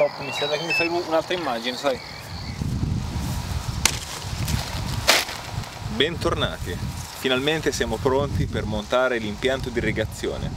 Top, mi serve che mi fai un'altra immagine, sai? Bentornati! Finalmente siamo pronti per montare l'impianto di irrigazione.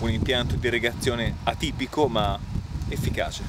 Un impianto di irrigazione atipico ma efficace.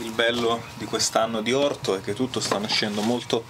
Il bello di quest'anno di orto è che tutto sta nascendo molto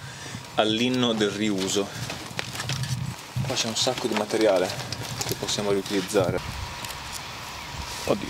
all'inno del riuso. Qua c'è un sacco di materiale che possiamo riutilizzare. Oddio.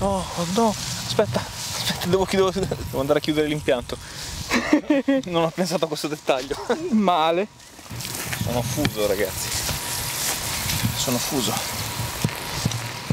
Oh, oh no, aspetta, aspetta, devo, devo, devo andare a chiudere l'impianto. non ho pensato a questo dettaglio. Male. Sono fuso ragazzi. Sono fuso.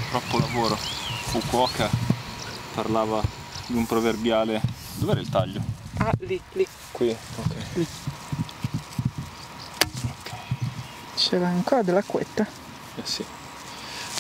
Troppo lavoro. Fukuoka parlava di un proverbiale. Dov'era il taglio? Ah, lì, lì. Qui? Ok. Lì. Ok. C'era ancora dell'acquetta. Eh sì.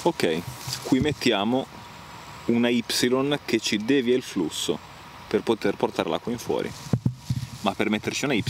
Ok, qui mettiamo una Y che ci devia il flusso per poter portare l'acqua in fuori. Ma per metterci una Y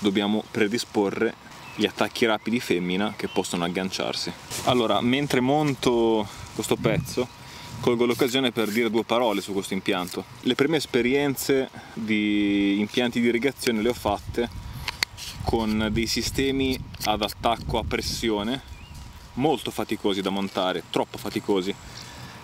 dobbiamo predisporre gli attacchi rapidi femmina che possono agganciarsi. Allora, mentre monto questo pezzo, colgo l'occasione per dire due parole su questo impianto. Le prime esperienze di impianti di irrigazione le ho fatte con dei sistemi ad attacco a pressione molto faticosi da montare, troppo faticosi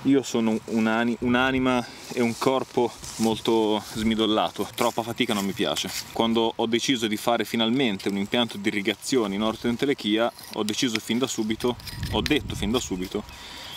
io sono un'anima e un corpo molto smidollato, troppa fatica non mi piace. Quando ho deciso di fare finalmente un impianto di irrigazione in orto entelechia, ho deciso fin da subito, ho detto fin da subito,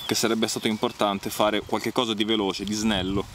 che sarebbe stato importante fare qualcosa di veloce, di snello,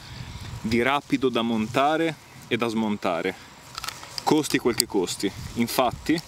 di rapido da montare e da smontare, costi quel che costi. Infatti,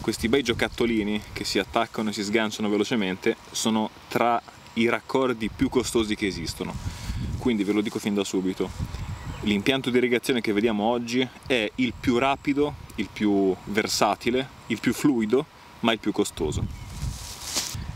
questi bei giocattolini che si attaccano e si sganciano velocemente sono tra i raccordi più costosi che esistono. Quindi ve lo dico fin da subito, l'impianto di irrigazione che vediamo oggi è il più rapido, il più versatile, il più fluido, ma il più costoso.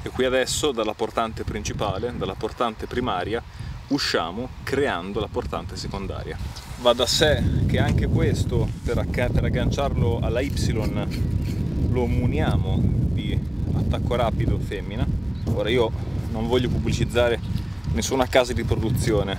E qui adesso dalla portante principale, dalla portante primaria, usciamo creando la portante secondaria. Va da sé che anche questo, per, agganciarlo alla Y, lo muniamo di attacco rapido femmina. Ora io non voglio pubblicizzare nessuna casa di produzione.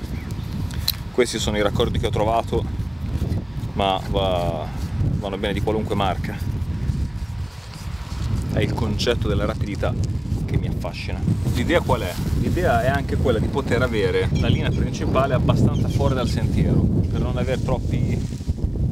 Questi sono i raccordi che ho trovato ma va, vanno bene di qualunque marca. È il concetto della rapidità che mi affascina. L'idea qual è? l'idea è anche quella di poter avere la linea principale abbastanza fuori dal sentiero per non avere troppi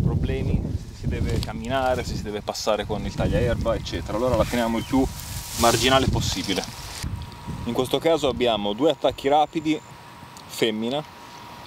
problemi se si deve camminare, se si deve passare con il tagliaerba eccetera. Allora la teniamo il più marginale possibile in questo caso abbiamo due attacchi rapidi femmina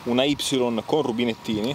una Y con rubinettini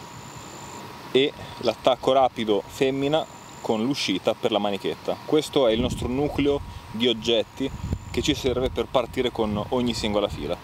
e l'attacco rapido femmina con l'uscita per la manichetta. Questo è il nostro nucleo di oggetti che ci serve per partire con ogni singola fila.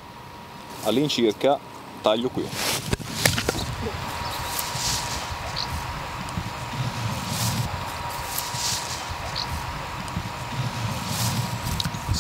All'incirca taglio qui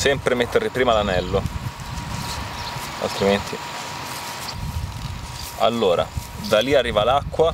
sempre mettere prima l'anello altrimenti. Allora da lì arriva l'acqua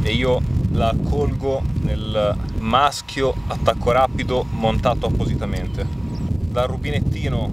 e io la colgo nel maschio attacco rapido montato appositamente. Dal rubinettino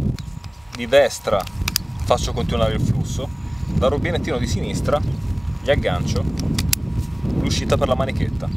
di destra faccio continuare il flusso dal rubinettino di sinistra gli aggancio l'uscita per la manichetta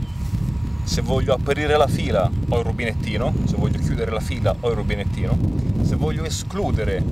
se voglio aprire la fila ho il rubinettino, se voglio chiudere la fila ho il rubinettino, se voglio escludere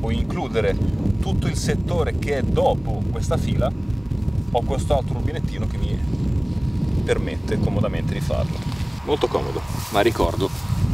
o includere tutto il settore che è dopo questa fila ho questo altro rubinettino che mi permette comodamente di farlo. Molto comodo, ma ricordo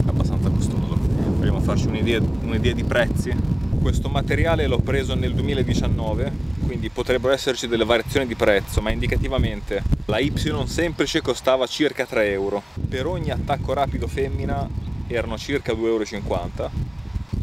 abbastanza costoso. Vogliamo farci un'idea, un'idea di prezzi? Questo materiale l'ho preso nel 2019 quindi potrebbero esserci delle variazioni di prezzo, ma indicativamente la Y semplice costava circa 3 euro. Per ogni attacco rapido femmina erano circa 2,50 euro.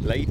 La Y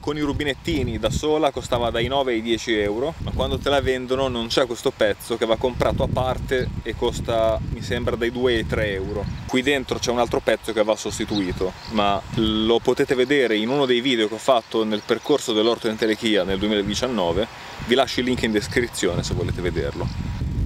con i rubinettini da sola costava dai 9 ai 10 euro, ma quando te la vendono non c'è questo pezzo che va comprato a parte e costa, mi sembra, dai 2 ai 3 euro. Qui dentro c'è un altro pezzo che va sostituito, ma lo potete vedere in uno dei video che ho fatto nel percorso dell'orto in Telechia nel 2019 vi lascio il link in descrizione se volete vederlo.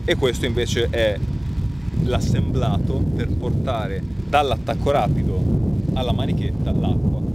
E questo invece è l'assemblato per portare dall'attacco rapido alla manichetta l'acqua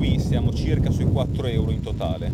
qui siamo circa sui 4 euro in totale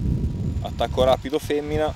attacco rapido femmina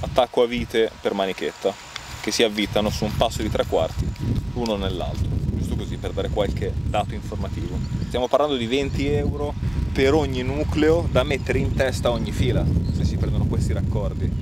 attacco a vite per manichetta che si avvitano su un passo di tre quarti l'uno nell'altro, giusto così per dare qualche dato informativo. Stiamo parlando di 20 euro per ogni nucleo da mettere in testa ogni fila, se si prendono questi raccordi.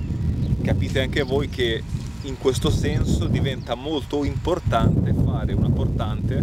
Capite anche voi che in questo senso diventa molto importante fare una portante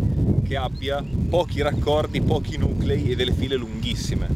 che abbia pochi raccordi, pochi nuclei e delle file lunghissime.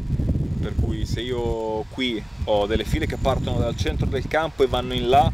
Per cui se io qui ho delle file che partono dal centro del campo e vanno in là,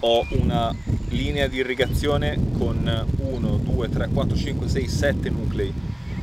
ho una linea di irrigazione con 1, 2, 3, 4, 5, 6, 7 nuclei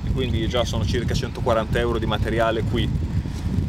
e quindi già sono circa 140 euro di materiale qui.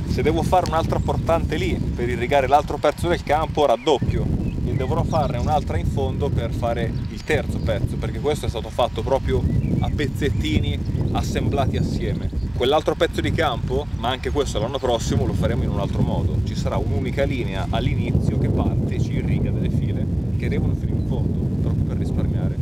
Se devo fare un'altra portante lì per irrigare l'altro pezzo del campo raddoppio dovrò farne un'altra in fondo per fare il terzo pezzo perché questo è stato fatto proprio a pezzettini assemblati assieme. Quell'altro pezzo di campo, ma anche questo l'anno prossimo lo faremo in un altro modo. Ci sarà un'unica linea all'inizio che parte, ci irriga delle file che devono fino in fondo, proprio per risparmiare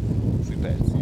sui pezzi.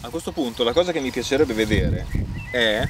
A questo punto la cosa che mi piacerebbe vedere è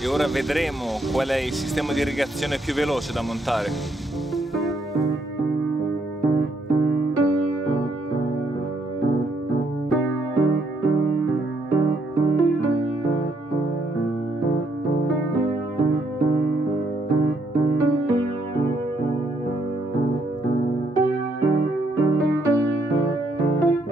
e ora vedremo qual è il sistema di irrigazione più veloce da montare.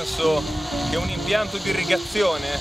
Penso che un impianto di irrigazione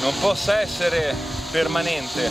non possa essere permanente.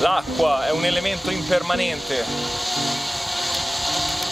L'acqua è un elemento impermanente.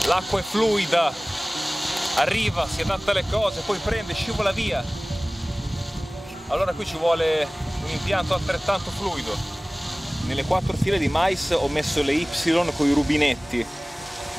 L'acqua è fluida, arriva, si adatta alle cose, poi prende, scivola via. Allora qui ci vuole un impianto altrettanto fluido. Nelle quattro file di mais ho messo le Y con i rubinetti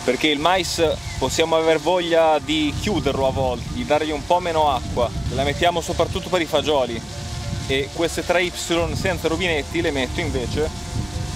perché il mais possiamo aver voglia di chiuderlo a volte, di dargli un po' meno acqua, la mettiamo soprattutto per i fagioli. E queste 3Y senza rubinetti le metto invece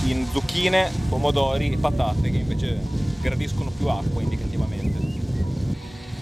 in zucchine, pomodori e patate che invece gradiscono più acqua indicativamente.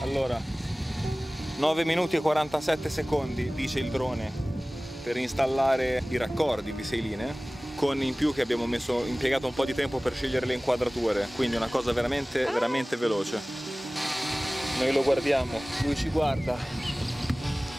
Allora, 9 minuti e 47 secondi dice il drone per installare i raccordi di 6 linee con in più che abbiamo messo, impiegato un po' di tempo per scegliere le inquadrature, quindi una cosa veramente, veramente veloce. Noi lo guardiamo, lui ci guarda,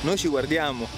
noi ci guardiamo,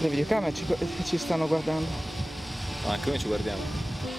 Le videocamere ci, ci stanno guardando. Ma anche noi ci guardiamo.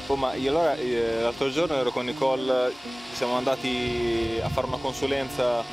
Oh, ma io allora eh, l'altro giorno ero con Nicole, siamo andati a fare una consulenza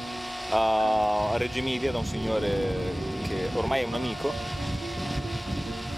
a, a Reggio Emilia da un signore che ormai è un amico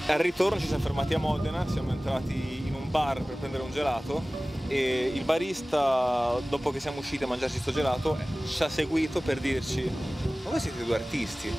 al ritorno ci siamo fermati a Modena, siamo entrati in un bar per prendere un gelato e il barista, dopo che siamo usciti a mangiarci sto gelato, ci ha seguito per dirci ma voi siete due artisti?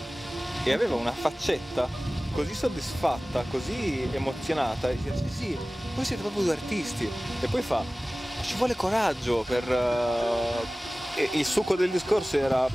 E aveva una faccetta così soddisfatta, così emozionata e dice sì voi siete proprio due artisti. E poi fa ci vuole coraggio per... uh, e il succo del discorso era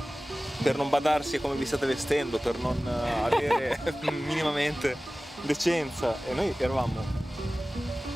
per non badarsi a come vi state vestendo, per non uh, avere minimamente decenza e noi eravamo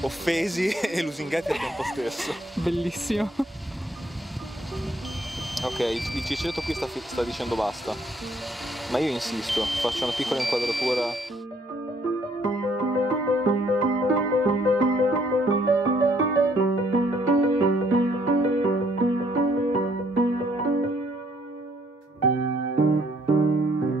offesi e lusingati al tempo stesso. Bellissimo. Ok, il ciceto qui sta, sta dicendo basta, ma io insisto, faccio una piccola inquadratura.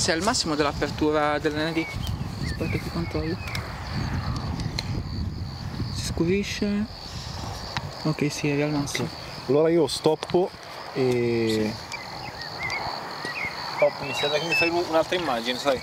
Sei al massimo dell'apertura dell'ND. Aspetta che controllo. Si scurisce. Ok, sì, è al massimo. Allora io stoppo e... Top, mi serve che mi fai un'altra immagine, sai?